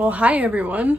Well, hi everyone.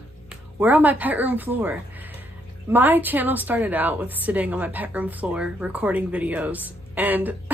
We're on my pet room floor. My channel started out with sitting on my pet room floor recording videos and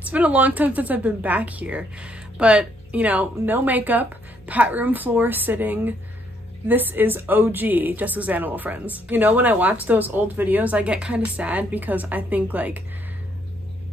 it's been a long time since I've been back here. But, you know, no makeup, pet room floor sitting. This is OG Jessica's Animal Friends. You know, when I watch those old videos, I get kind of sad because I think like,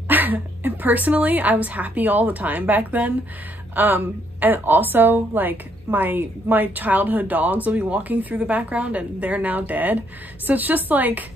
personally, I was happy all the time back then. Um, and also like my my childhood dogs will be walking through the background and they're now dead. So it's just like,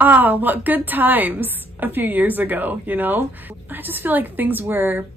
ah, what good times a few years ago, you know? I just feel like things were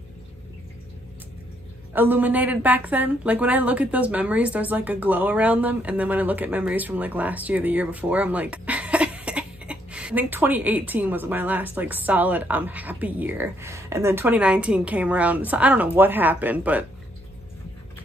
illuminated back then. Like when I look at those memories, there's like a glow around them. And then when I look at memories from like last year, the year before, I'm like, I think 2018 was my last like solid I'm happy year. And then 2019 came around. So I don't know what happened, but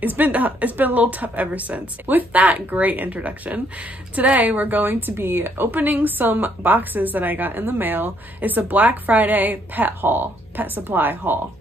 it's been it's been a little tough ever since. With that great introduction, today we're going to be opening some boxes that I got in the mail. It's a Black Friday pet haul, pet supply haul.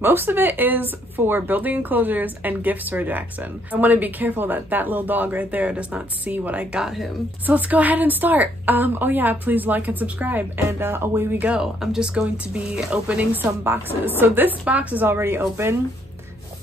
Most of it is for building enclosures and gifts for Jaxon. I want to be careful that that little dog right there does not see what I got him. So let's go ahead and start. Um, oh yeah, please like and subscribe and uh, away we go. I'm just going to be opening some boxes. So this box is already open.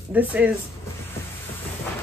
This is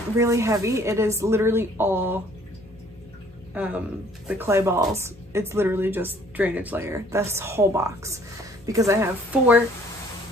really heavy. It is literally all um, the clay balls. It's literally just drainage layer. This whole box. Because I have four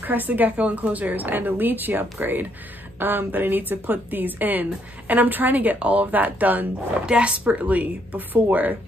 crested gecko enclosures and a lychee upgrade um, that I need to put these in. And I'm trying to get all of that done desperately before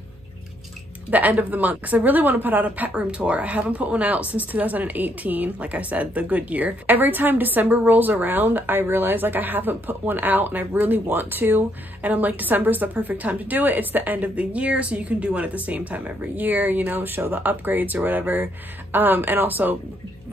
the end of the month because I really want to put out a pet room tour. I haven't put one out since 2018, like I said, the good year. Every time December rolls around, I realize like I haven't put one out and I really want to. And I'm like, December's the perfect time to do it. It's the end of the year, so you can do one at the same time every year, you know, show the upgrades or whatever. Um, and also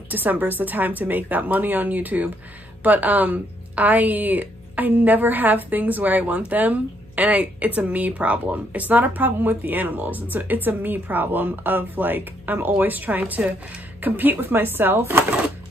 December is the time to make that money on YouTube. But um, I I never have things where I want them and I it's a me problem. It's not a problem with the animals. It's a it's a me problem of like I'm always trying to compete with myself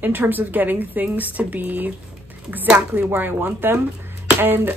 in terms of getting things to be exactly where I want them and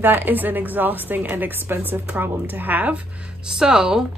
that is an exhausting and expensive problem to have. So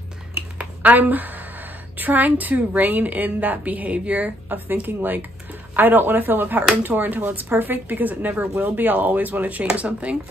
I'm trying to rein in that behavior of thinking like, I don't want to film a pet room tour until it's perfect because it never will be. I'll always want to change something.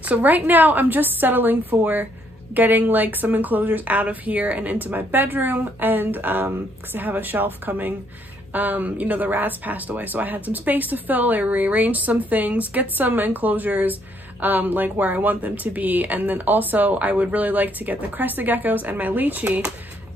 So right now I'm just settling for getting like some enclosures out of here and into my bedroom and um because I have a shelf coming um you know the rats passed away so I had some space to fill I rearranged some things get some enclosures um like where I want them to be and then also I would really like to get the crested geckos and my lychee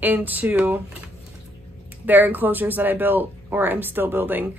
into their enclosures that I built or I'm still building.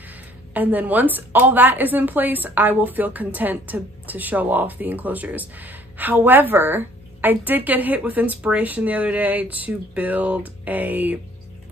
And then once all that is in place, I will feel content to, to show off the enclosures. However, I did get hit with inspiration the other day to build a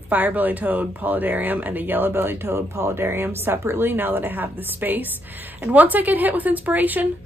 fire-bellied toad paludarium and a yellow-bellied toad paludarium separately now that I have the space. And once I get hit with inspiration,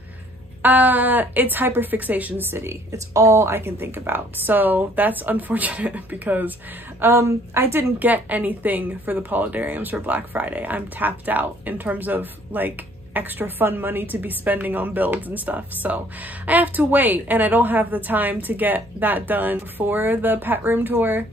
uh, it's hyperfixation city. It's all I can think about. So that's unfortunate because um, I didn't get anything for the paludariums for Black Friday. I'm tapped out in terms of like extra fun money to be spending on builds and stuff. So I have to wait and I don't have the time to get that done for the pet room tour.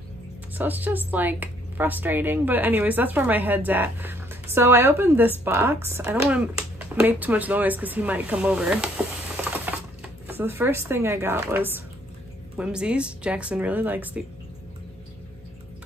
So it's just like frustrating. But anyways, that's where my head's at. So I opened this box. I don't want to make too much noise because he might come over. So the first thing I got was Whimzees. Jaxon really likes the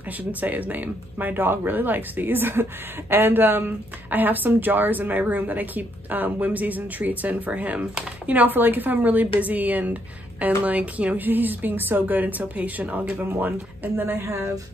I shouldn't say his name. My dog really likes these. and um, I have some jars in my room that I keep um, Whimzees and treats in for him. You know, for like if I'm really busy and, and like, you know, he's being so good and so patient, I'll give him one. And then I have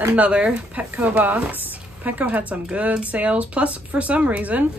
another Petco box. Petco had some good sales. Plus, for some reason,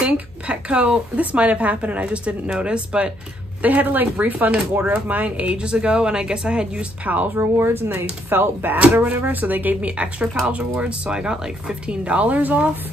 think Petco, this might have happened and I just didn't notice, but they had to like refund an order of mine ages ago and I guess I had used PALS rewards and they felt bad or whatever so they gave me extra PALS rewards so I got like $15 off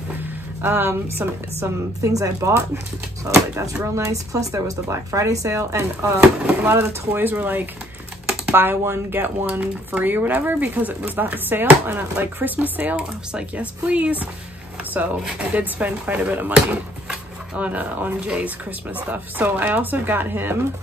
um, some some things I bought. So like that's real nice. Plus there was the Black Friday sale and uh, a lot of the toys were like buy one get one free or whatever because it was that sale and like Christmas sale I was like yes please. So I did spend quite a bit of money on, uh, on Jay's Christmas stuff. So I also got him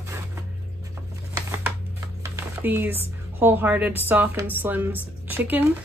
these Wholehearted Soft and Slims chicken.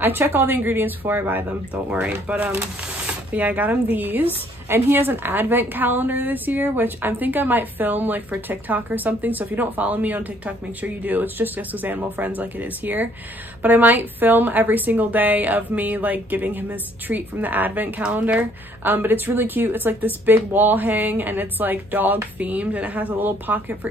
I check all the ingredients before I buy them, don't worry. But um, but yeah, I got him these. And he has an advent calendar this year, which I think I might film like for TikTok or something. So if you don't follow me on TikTok, make sure you do. It's just Jessica's Animal Friends like it is here. But I might film every single day of me like giving him his treat from the advent calendar. Um, but it's really cute. It's like this big wall hang and it's like dog themed and it has a little pocket for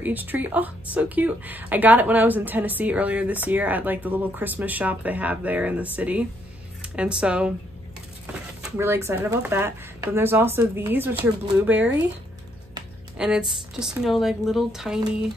each treat. Oh, so cute. I got it when I was in Tennessee earlier this year at like the little Christmas shop they have there in the city. And so Really excited about that. Then there's also these, which are blueberry. And it's just, you know, like little tiny,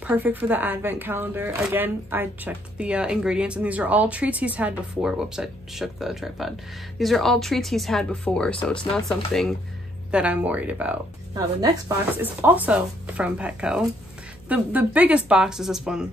perfect for the advent calendar. Again, I checked the uh, ingredients and these are all treats he's had before. Whoops, I shook the tripod. These are all treats he's had before, so it's not something that I'm worried about. Now the next box is also from Petco. The, the biggest box is this one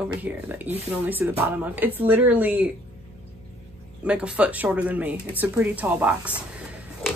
over here that you can only see the bottom of. It's literally like a foot shorter than me. It's a pretty tall box.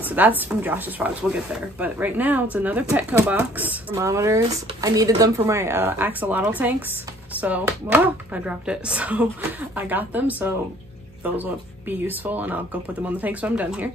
So that's from Josh's Frogs. We'll get there. But right now it's another Petco box. Thermometers. I needed them for my uh, axolotl tanks. So, well, I dropped it. So I got them. So those will be useful and I'll go put them on the tank so I'm done here.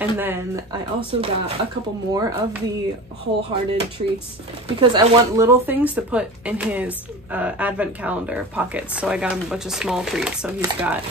And then I also got a couple more of the wholehearted treats because I want little things to put in his uh, advent calendar pockets. So I got him a bunch of small treats. So he's got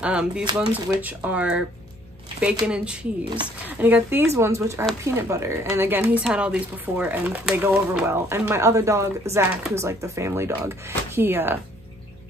um, these ones which are bacon and cheese. And he got these ones which are peanut butter. And again, he's had all these before and they go over well. And my other dog, Zach, who's like the family dog, he uh,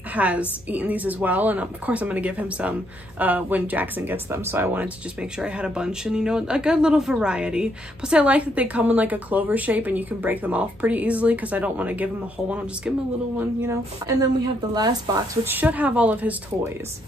has eaten these as well. And of course I'm gonna give him some uh, when Jaxon gets them. So I wanted to just make sure I had a bunch and you know, a good little variety. Plus I like that they come in like a clover shape and you can break them off pretty easily because I don't want to give him a whole one. I'll just give him a little one, you know. And then we have the last box, which should have all of his toys.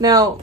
Now,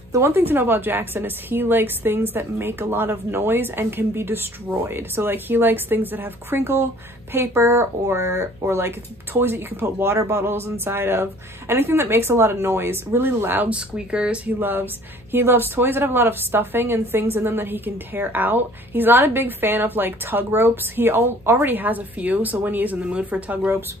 the one thing to know about Jaxon is he likes things that make a lot of noise and can be destroyed. So like he likes things that have crinkle, paper, or or like toys that you can put water bottles inside of. Anything that makes a lot of noise, really loud squeakers he loves. He loves toys that have a lot of stuffing and things in them that he can tear out. He's not a big fan of like tug ropes. He al already has a few, so when he is in the mood for tug ropes,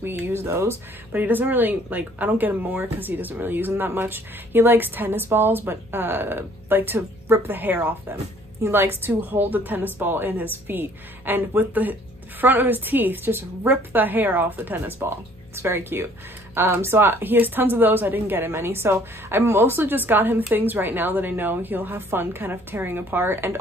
we use those. But he doesn't really, like, I don't get him more because he doesn't really use them that much. He likes tennis balls, but uh, like to rip the hair off them. He likes to hold the tennis ball in his feet and with the front of his teeth, just rip the hair off the tennis ball. It's very cute. Um, so I, he has tons of those. I didn't get him any. So I mostly just got him things right now that I know he'll have fun kind of tearing apart. And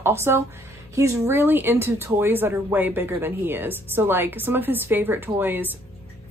also, he's really into toys that are way bigger than he is. So like some of his favorite toys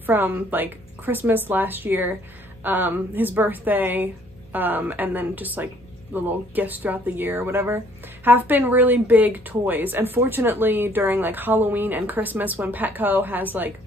from like Christmas last year, um, his birthday, um, and then just like little gifts throughout the year or whatever have been really big toys. And fortunately, during like Halloween and Christmas when Petco has like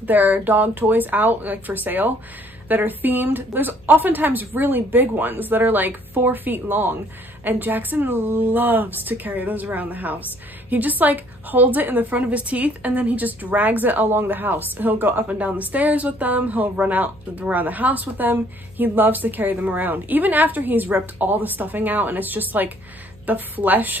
their dog toys out like for sale that are themed. There's oftentimes really big ones that are like four feet long and Jaxon loves to carry those around the house. He just like holds it in the front of his teeth and then he just drags it along the house. He'll go up and down the stairs with them. He'll run out around the house with them. He loves to carry them around. Even after he's ripped all the stuffing out and it's just like the flesh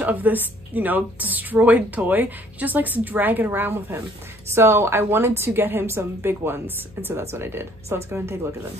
of this, you know, destroyed toy. He just likes to drag it around with him. So I wanted to get him some big ones, and so that's what I did. So let's go ahead and take a look at them.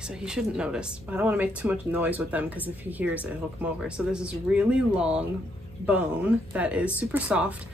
So he shouldn't notice. I don't want to make too much noise with them because if he hears it, he'll come over. So there's this really long bone that is super soft,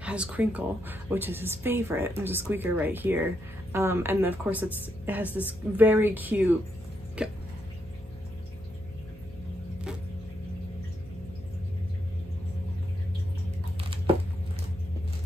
has crinkle, which is his favorite. There's a squeaker right here. Um, and then of course it's it has this very cute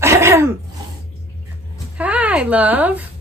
Hi, love.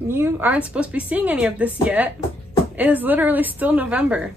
You aren't supposed to be seeing any of this yet. It is literally still November.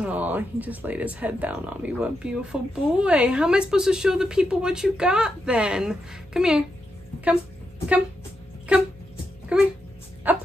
Oh, he just laid his head down on me. What beautiful boy. How am I supposed to show the people what you got then? Come here. Come. Come. Come. Come here. Up.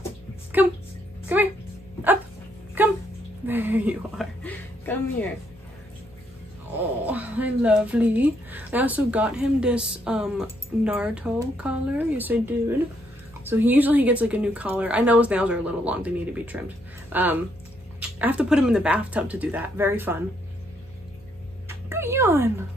Come. Come here. Up. Come. There you are. Come here. Oh, hi lovely. I also got him this um Naruto collar. Yes, I did. So he usually he gets like a new collar. I know his nails are a little long. They need to be trimmed. Um, I have to put him in the bathtub to do that. Very fun. Good yawn.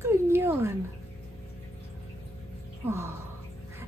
Good yawn. Oh.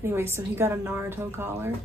Anyway, so he got a Naruto collar.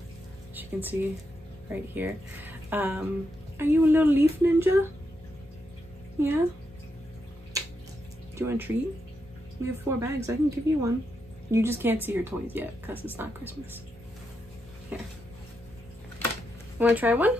As you can see right here. Um, are you a little leaf ninja? Yeah? Do you want a treat? We have four bags. I can give you one. You just can't see your toys yet because it's not Christmas. Here. Want to try one?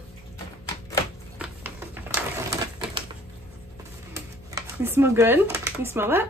You smell good? You smell that?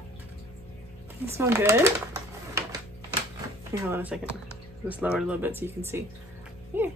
You smell good? Here, hold on a second. Just lower it a little bit so you can see. Here.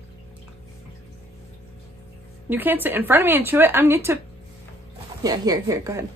You can't sit in front of me and chew it. I need to... Yeah, here, here, go ahead.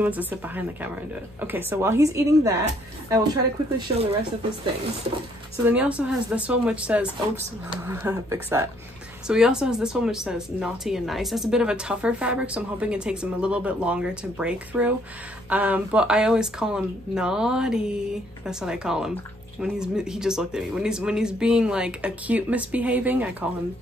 He wants to sit behind the camera and do it. Okay, so while he's eating that, I will try to quickly show the rest of his things. So then he also has this one which says, oops, fix that. So he also has this one which says naughty and nice. That's a bit of a tougher fabric, so I'm hoping it takes him a little bit longer to break through. Um, but I always call him naughty. That's what I call him. When he's, he just looked at me. When he's, when he's being like acute misbehaving, I call him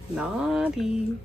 naughty.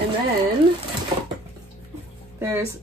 And then there's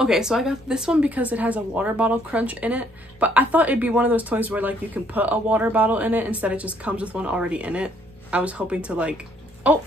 Okay, so I got this one because it has a water bottle crunch in it, but I thought it'd be one of those toys where like you can put a water bottle in it instead it just comes with one already in it. I was hoping to like, oh.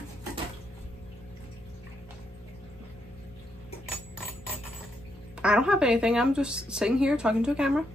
I don't have anything, I'm just sitting here talking to a camera.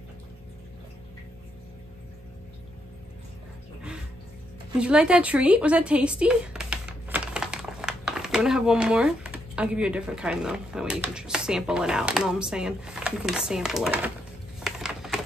Did you like that treat? Was that tasty? You wanna have one more? I'll give you a different kind though. That way you can sample it out. You know what I'm saying? You can sample it.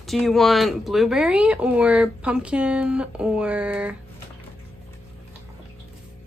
Do you want blueberry or pumpkin or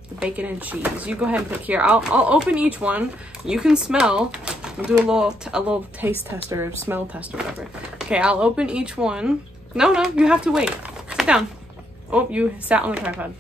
the bacon and cheese? You go ahead and pick here. I'll, I'll open each one. You can smell. We'll do a little, a little taste test or smell test or whatever. Okay, I'll open each one. No, no, you have to wait. Sit down. Oh, you sat on the tripod.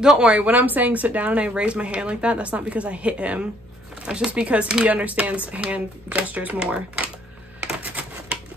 Don't worry, when I'm saying sit down and I raise my hand like that, that's not because I hit him. That's just because he understands hand gestures more.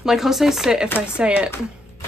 Like, he'll say sit if I say it,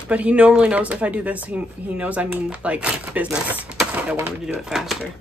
but he normally knows if I do this, he, he knows I mean, like, business. Like, I want him to do it faster.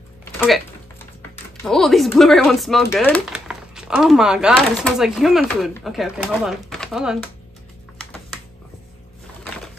Okay. Oh, these blueberry ones smell good. Oh my god, it smells like human food. Okay, okay, hold on. Hold on.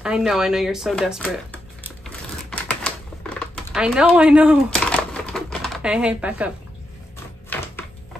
I know, I know, you're so desperate. I know, I know. Hey, hey, back up.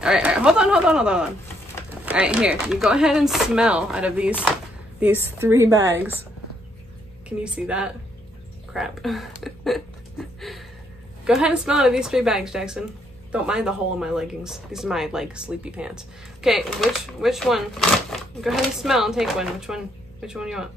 All right, all right, hold on, hold on, hold on. All right, here, you go ahead and smell out of these, these three bags. Can you see that? Crap. go ahead and smell out of these three bags, Jaxon. Don't mind the hole in my leggings. These are my, like, sleepy pants. Okay, which, which one? Go ahead and smell and take one. Which one, which one you want?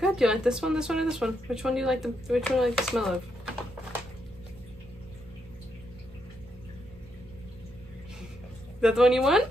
Good, do you like this one, this one, or this one? Which one do you like the, which one do you like the smell of? that the one you want?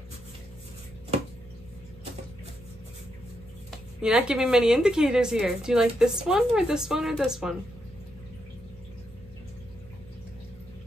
You're not giving many indicators here. Do you like this one or this one or this one?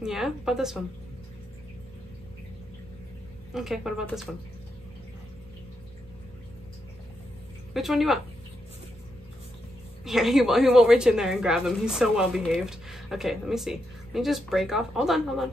Yeah, about this one? Okay, what about this one? Which one do you want? Yeah, he won't, he won't reach in there and grab them. He's so well behaved. Okay, let me see. Let me just break off. Hold on, hold on.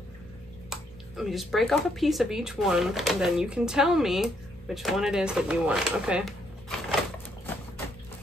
Let me just break off a piece of each one and then you can tell me which one it is that you want, okay?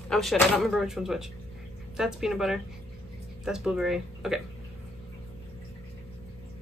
Oh shit, I don't remember which one's which. That's peanut butter. That's blueberry. Okay.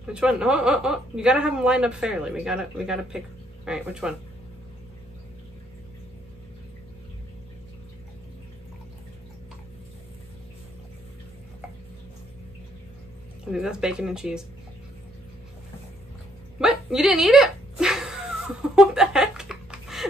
Which one? Oh, oh, oh. You gotta have them lined up fairly. We gotta, we gotta pick. All right, which one? That's bacon and cheese. What? You didn't eat it? what the heck?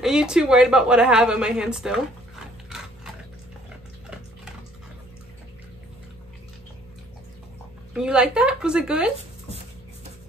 Are you too worried about what I have in my hand still? You like that? Was it good?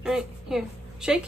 Alright, here. Shake.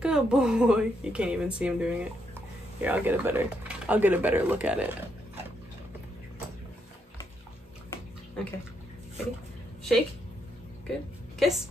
Good boy. You can't even see him doing it. Here, I'll get a better I'll get a better look at it. Okay. Ready? Shake. Good. Kiss.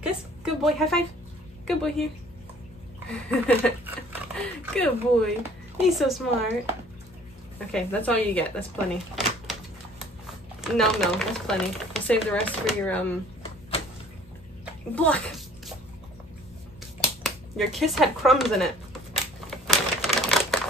Kiss. Good boy. High five. Good boy here. Good boy. He's so smart. Okay, that's all you get. That's plenty. No, no, that's plenty. We'll save the rest for your, um... Look! Your kiss had crumbs in it.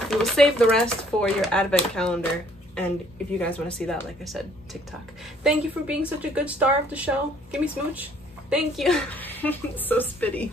We will save the rest for your advent calendar. And if you guys want to see that, like I said, TikTok. Thank you for being such a good star of the show. Give me smooch. Thank you. so spitty.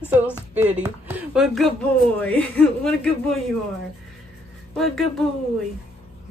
so spitty. What a good boy. what a good boy you are. What a good boy.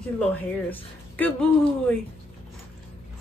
Your little hairs. Good boy.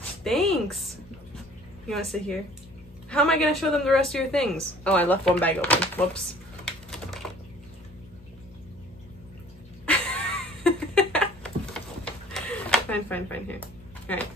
Thanks. You want to sit here? How am I going to show them the rest of your things? Oh, I left one bag open. Whoops. fine, fine, fine. Here. Right.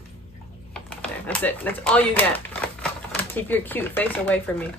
There, that's it. That's all you get. Keep your cute face away from me.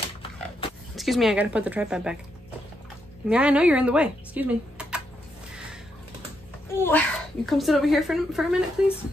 Excuse me, I gotta put the tripod back. Yeah, I know you're in the way. Excuse me. Ooh, you come sit over here for, for a minute, please?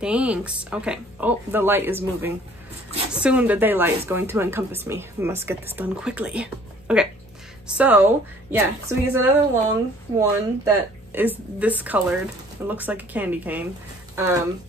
Thanks. Okay. Oh, the light is moving. Soon the daylight is going to encompass me. We must get this done quickly. Okay. So, yeah. So he has another long one that is this colored. It looks like a candy cane. Um,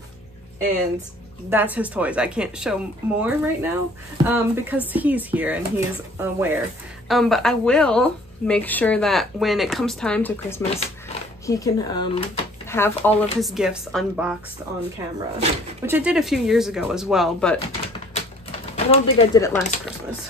and that's his toys. I can't show more right now um, because he's here and he's aware. Um, but I will make sure that when it comes time to Christmas, he can um, have all of his gifts unboxed on camera, which I did a few years ago as well, but I don't think I did it last Christmas.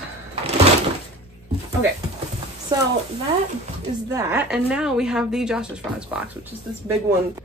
Okay, so that is that, and now we have the Josh's Frogs box, which is this big one.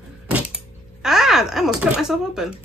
Ah, I almost cut myself open.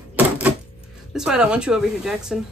This is why I don't want you over here, Jaxon.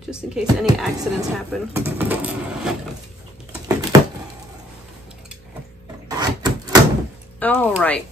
Just in case any accidents happen. All right,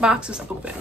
box is open.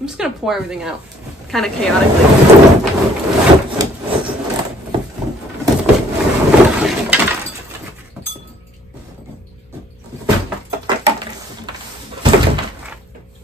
I'm just gonna pour everything out, kind of chaotically.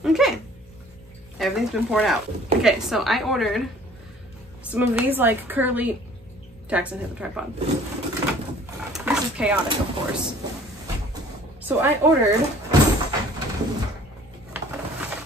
Okay, everything's been poured out. Okay, so I ordered some of these like curly, Jaxon hit the tripod. This is chaotic, of course. So I ordered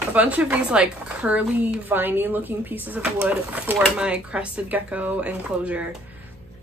a bunch of these like curly, viney looking pieces of wood for my crested gecko enclosure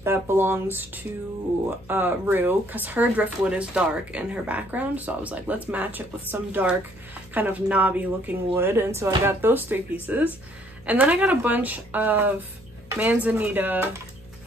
that belongs to uh, Rue because her driftwood is dark in her background. So I was like, let's match it with some dark kind of knobby looking wood. And so I got those three pieces. And then I got a bunch of manzanita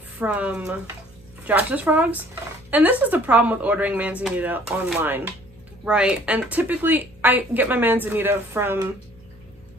from Josh's Frogs. And this is the problem with ordering manzanita online, right? And typically I get my manzanita from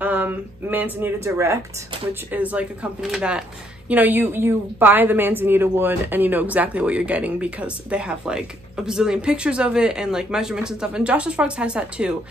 um, Manzanita Direct, which is like a company that, you know, you, you buy the manzanita wood and you know exactly what you're getting because they have like a bazillion pictures of it and like measurements and stuff. And Josh's Frogs has that too.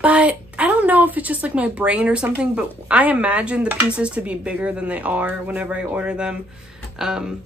But I don't know if it's just like my brain or something, but I imagine the pieces to be bigger than they are whenever I order them. Um,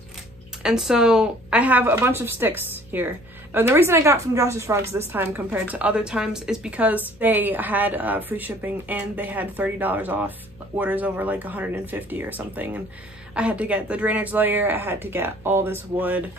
and so I have a bunch of sticks here. And the reason I got from Josh's Frogs this time compared to other times is because they had uh, free shipping and they had $30 off orders over like 150 or something. And I had to get the drainage layer, I had to get all this wood.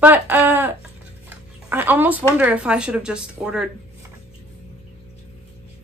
But uh, I almost wonder if I should have just ordered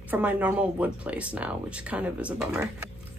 from my normal wood place now, which kind of is a bummer.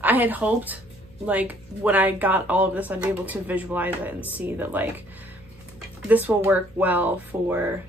I had hoped like when I got all of this, I'd be able to visualize it and see that like this will work well for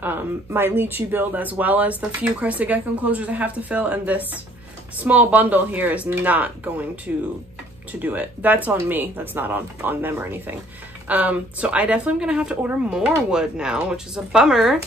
um, my lychee build as well as the few crested gecko enclosures I have to fill and this small bundle here is not going to to do it. That's on me. That's not on, on them or anything. Um, so I definitely am going to have to order more wood now, which is a bummer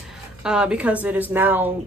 uh, because it is now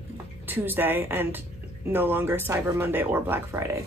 Tuesday and no longer Cyber Monday or Black Friday.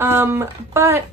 Um, but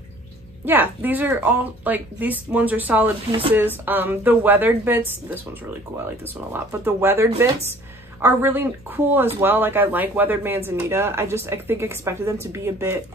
yeah, these are all, like, these ones are solid pieces. Um, the weathered bits, this one's really cool. I like this one a lot. But the weathered bits are really cool as well. Like, I like weathered manzanita. I just, I think, expected them to be a bit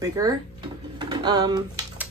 bigger. Um,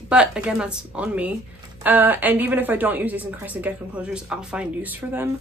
but, again, that's on me. Uh, and even if I don't use these in crested gecko enclosures, I'll find use for them.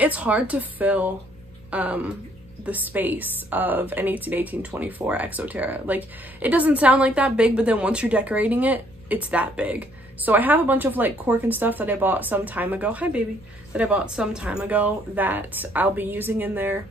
It's hard to fill um, the space of an 1818-24 Exo Terra. Like, it doesn't sound like that big, but then once you're decorating it, it's that big. So I have a bunch of like cork and stuff that I bought some time ago. Hi baby. That I bought some time ago that I'll be using in there.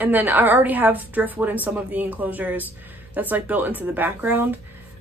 And then I already have driftwood in some of the enclosures that's like built into the background.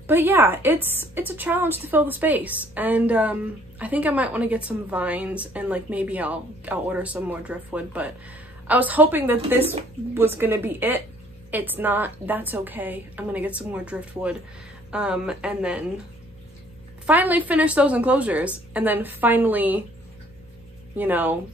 But yeah, it's it's a challenge to fill the space. And um, I think I might want to get some vines and like maybe I'll I'll order some more driftwood. But I was hoping that this was gonna be it. It's not. That's okay. I'm gonna get some more driftwood. Um, and then finally finish those enclosures and then finally, you know,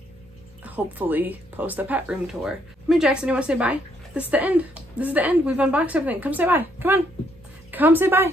hopefully post a pet room tour. Here, Jaxon, you wanna say bye? This is the end. This is the end. We've unboxed everything. Come say bye. Come on. Come say bye.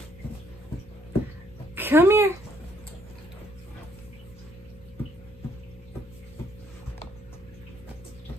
Come here.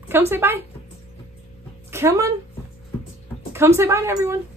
Come say bye. Come on. Come say bye to everyone.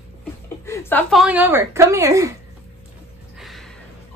Stop falling over. Come here.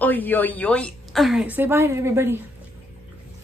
Oi, oi, oi. All right, say bye to everybody.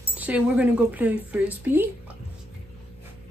Say we're gonna go play frisbee.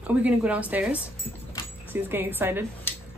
Are we gonna go downstairs? See, getting excited.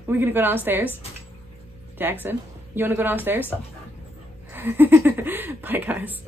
Are we gonna go downstairs? Jaxon, you wanna go downstairs? bye, guys.